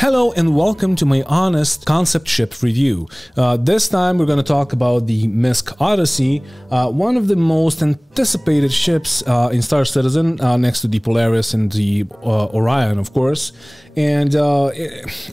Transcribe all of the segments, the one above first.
Hello and welcome to my honest concept ship review. Uh, this time we're going to talk about the MISC Odyssey, uh, one of the most anticipated ships uh, in Star Citizen, uh, next to the Polaris and the uh, Orion, of course. And uh,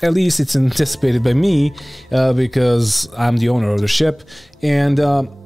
at least it's anticipated by me because I'm the owner of the ship. And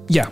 yeah,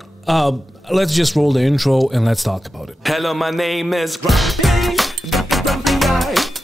let's just roll the intro and let's talk about it. Hello, my name is Grumpy. Grumpy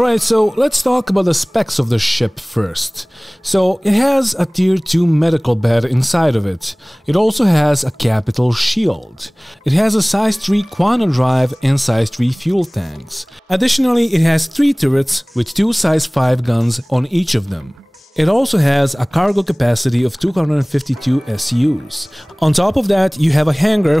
Alright, so let's talk about the specs of the ship first. So it has a tier 2 medical bed inside of it. It also has a capital shield. It has a size 3 quantum drive and size 3 fuel tanks. Additionally, it has 3 turrets with 2 size 5 guns on each of them. It also has a cargo capacity of 252 SUs. On top of that, you have a hangar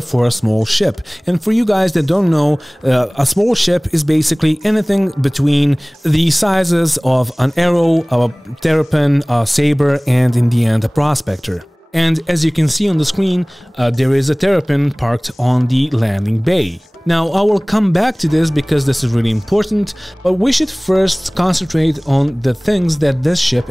for a small ship. And for you guys that don't know, uh, a small ship is basically anything between the sizes of an arrow, a terrapin, a saber, and in the end, a prospector. And as you can see on the screen, uh, there is a terrapin parked on the landing bay. Now, I will come back to this because this is really important, but we should first concentrate on the things that this ship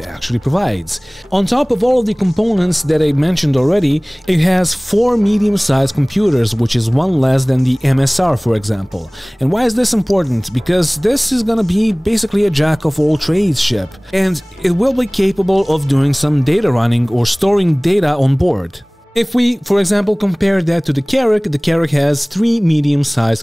actually provides. On top of all of the components that I mentioned already, it has four medium-sized computers, which is one less than the MSR, for example. And why is this important? Because this is gonna be basically a jack-of-all-trades ship, and it will be capable of doing some data running or storing data on board. If we, for example, compare that to the Carrack, the Carrack has three medium-sized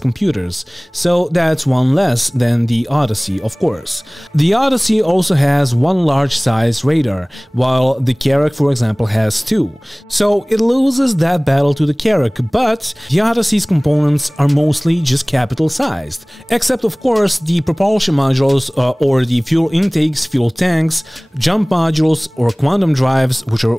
computers, so that's one less than the Odyssey, of course. The Odyssey also has one large-sized radar, while the Carrack, for example, has two. So it loses that battle to the Carrack, but the Odyssey's components are mostly just capital-sized, except of course the propulsion modules uh, or the fuel intakes, fuel tanks, jump modules or quantum drives, which are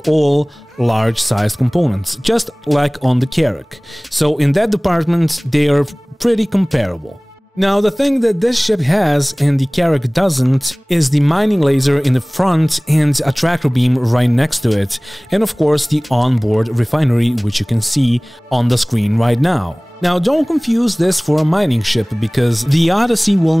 all large sized components, just like on the Carrack. So in that department, they are pretty comparable. Now, the thing that this ship has and the Carrack doesn't is the mining laser in the front and a tractor beam right next to it, and of course the onboard refinery which you can see on the screen right now. Now don't confuse this for a mining ship because the Odyssey will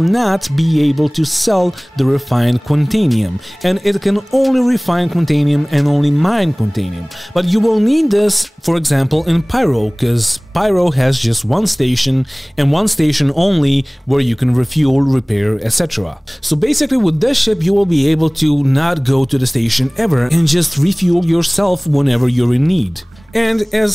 not be able to sell the refined Quantanium and it can only refine Quantanium and only mine Quantanium. But you will need this for example in Pyro because Pyro has just one station and one station only where you can refuel, repair, etc. So basically with this ship you will be able to not go to the station ever and just refuel yourself whenever you're in need. And as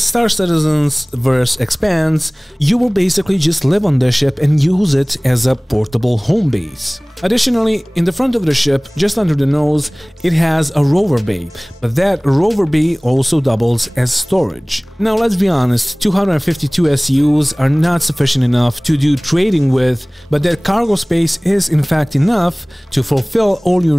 Star Citizen's verse expands, you will basically just live on the ship and use it as a portable home base. Additionally, in the front of the ship, just under the nose, it has a rover bay, but that rover bay also doubles as storage. Now let's be honest, 252 SUs are not sufficient enough to do trading with, but that cargo space is in fact enough to fulfill all your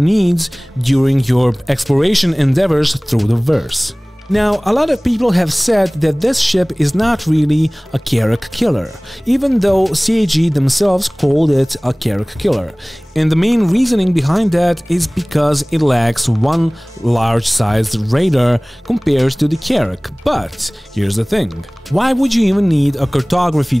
needs during your exploration endeavors through the verse. Now, a lot of people have said that this ship is not really a Carrack killer, even though CIG themselves called it a Carrack killer. And the main reasoning behind that is because it lacks one large-sized radar compared to the Carrack. But here's the thing. Why would you even need a cartography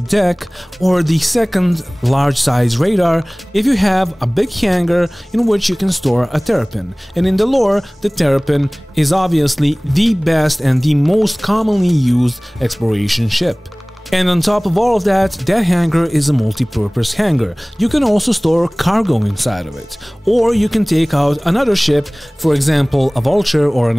deck or the second large-sized radar if you have a big hangar in which you can store a Terrapin? And in the lore, the Terrapin is obviously the best and the most commonly used exploration ship. And on top of all of that, that hangar is a multi-purpose hangar. You can also store cargo inside of it. Or you can take out another ship, for example a Vulture or an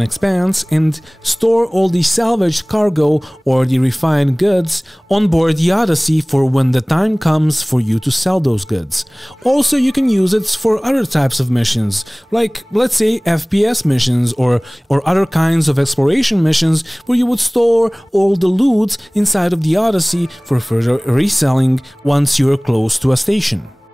Expanse, and store all the salvaged cargo or the refined goods on board the Odyssey for when the time comes for you to sell those goods. Also, you can use it for other types of missions, like let's say FPS missions or, or other kinds of exploration missions where you would store all the loot inside of the Odyssey for further reselling once you're close to a station.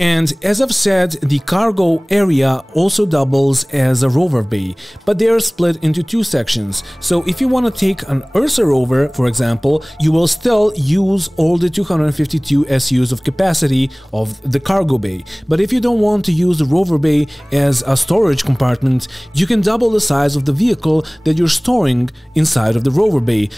And as I've said, the cargo area also doubles as a rover bay, but they are split into two sections. So if you want to take an Ursa rover, for example, you will still use all the 252 SUs of capacity of the cargo bay. But if you don't want to use the rover bay as a storage compartment, you can double the size of the vehicle that you're storing inside of the rover bay.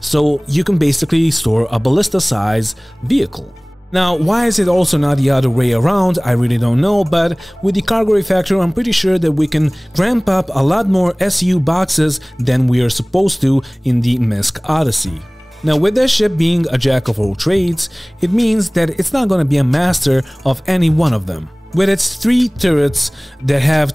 So you can basically store a ballista size vehicle. Now, why is it also not the other way around, I really don't know, but with the cargo refactor I'm pretty sure that we can ramp up a lot more SU boxes than we are supposed to in the MISC Odyssey. Now with this ship being a jack of all trades, it means that it's not gonna be a master of any one of them. With its three turrets that have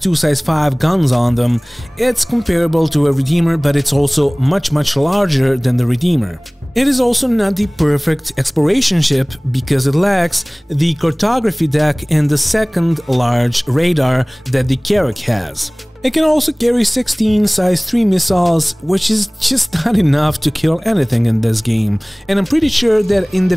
two size 5 guns on them, it's comparable to a Redeemer but it's also much much larger than the Redeemer. It is also not the perfect exploration ship because it lacks the cartography deck and the second large radar that the Carrack has. It can also carry 16 size 3 missiles, which is just not enough to kill anything in this game, and I'm pretty sure that in the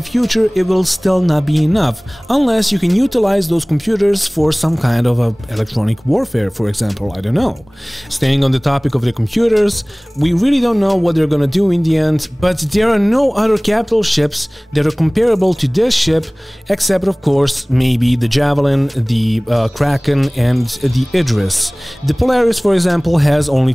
future it will still not be enough, unless you can utilize those computers for some kind of a electronic warfare, for example, I don't know. Staying on the topic of the computers, we really don't know what they're gonna do in the end, but there are no other capital ships that are comparable to this ship, except of course maybe the Javelin, the uh, Kraken and the Idris. The Polaris, for example, has only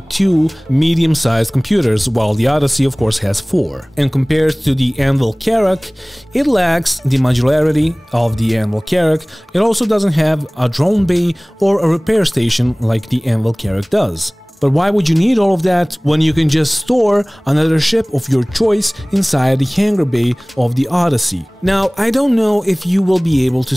two medium-sized computers, while the Odyssey, of course, has four. And compared to the Anvil Carrack, it lacks the modularity of the Anvil Carrack. It also doesn't have a drone bay or a repair station like the Anvil Carrack does. But why would you need all of that when you can just store another ship of your choice inside the hangar bay of the Odyssey? Now, I don't know if you will be able to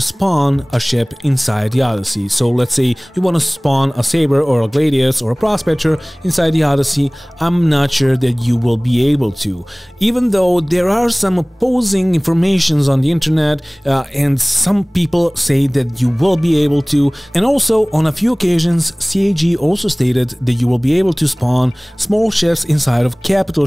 spawn a ship inside the Odyssey. So let's say you want to spawn a Saber or a Gladius or a Prospector inside the Odyssey, I'm not sure that you will be able to. Even though there are some opposing informations on the internet uh, and some people say that you will be able to. And also on a few occasions, CIG also stated that you will be able to spawn small ships inside of capital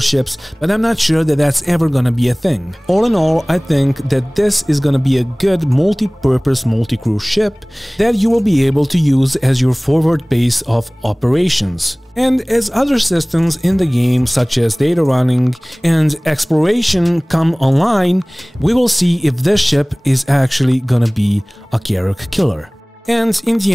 ships, but I'm not sure that that's ever gonna be a thing. All in all, I think that this is gonna be a good multi-purpose multi-crew ship that you will be able to use as your forward base of operations. And as other systems in the game such as data running and exploration come online, we will see if this ship is actually gonna be a Carrack killer. And in the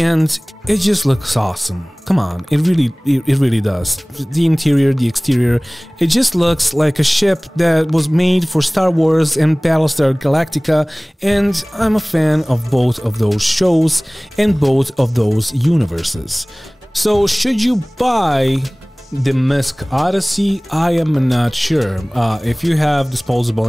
end, it just looks awesome. Come on, it really, it, it, really does. The interior, the exterior, it just looks like a ship that was made for Star Wars and Battlestar Galactica, and I'm a fan of both of those shows and both of those universes. So should you buy the MISC Odyssey, I am not sure. Uh, if you have disposable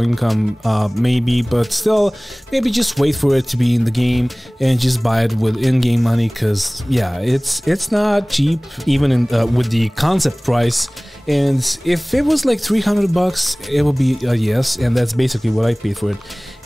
income, uh, maybe, but still, maybe just wait for it to be in the game and just buy it with in-game money, because yeah, it's it's not cheap, even in, uh, with the concept price. And if it was like 300 bucks, it would be a yes, and that's basically what I paid for it.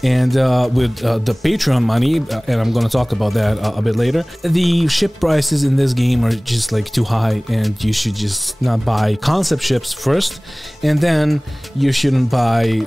And uh, with uh, the Patreon money, uh, and I'm gonna talk about that uh, a bit later, the ship prices in this game are just like too high, and you should just not buy concept ships first, and then you shouldn't buy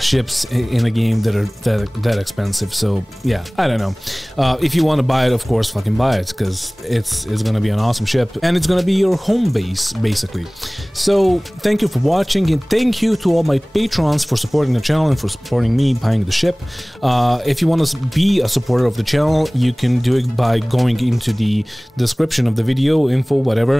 ships in a game that are that that expensive. So yeah, I don't know. Uh, if you want to buy it, of course, fucking buy it because it's it's gonna be an awesome ship and it's gonna be your home base basically. So thank you for watching and thank you to all my patrons for supporting the channel and for supporting me buying the ship. Uh, if you want to be a supporter of the channel, you can do it by going into the description of the video, info, whatever.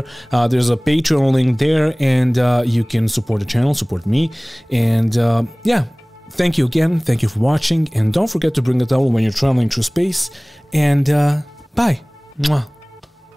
Uh, there's a Patreon link there, and uh, you can support the channel, support me, and uh, yeah Thank you again, thank you for watching, and don't forget to bring the towel when you're traveling through space, and uh, bye. Mwah.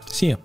See ya.